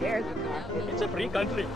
It's a free country.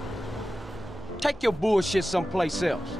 Take your bullshit someplace else.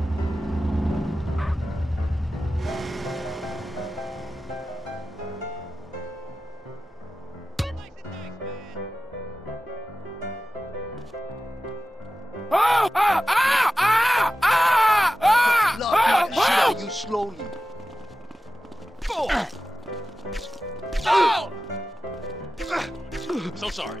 So sorry.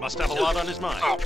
Must have a lot on his mind. Not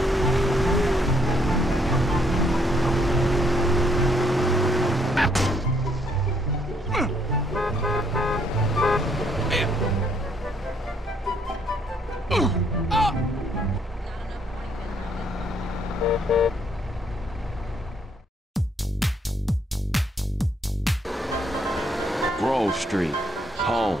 Street. Home.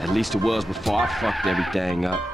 At least it was before I fucked everything up.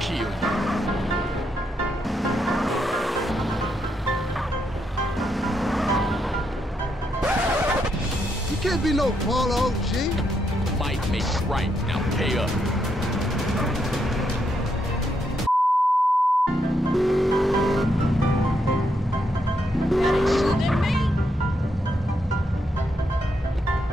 Kill you. You can't be no polo, G. Might makes right. Now pay up.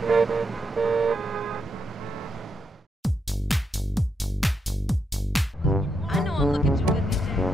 I know I'm looking too good these days.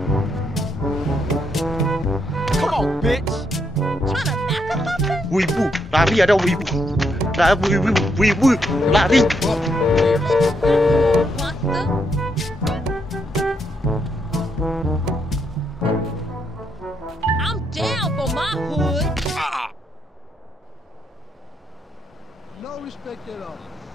Come on, bitch. Trying to knock or something? Wibu, lari ada wibu. Lari wibu, wibu, lari. Buster.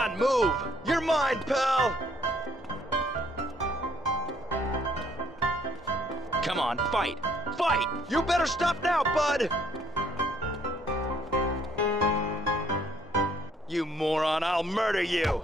On, move! You're mine, pal! Come on, fight! Fight! You better stop now, bud! You moron, I'll murder you!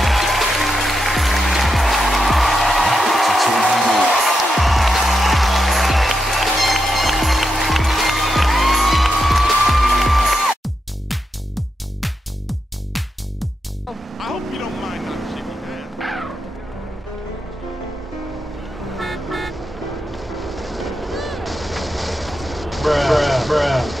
bruh, bruh.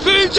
CJ!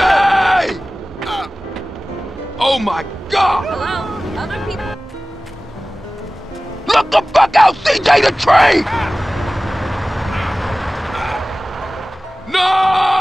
Oh my god! Hello, other people. Look the fuck out, CJ the tree! No!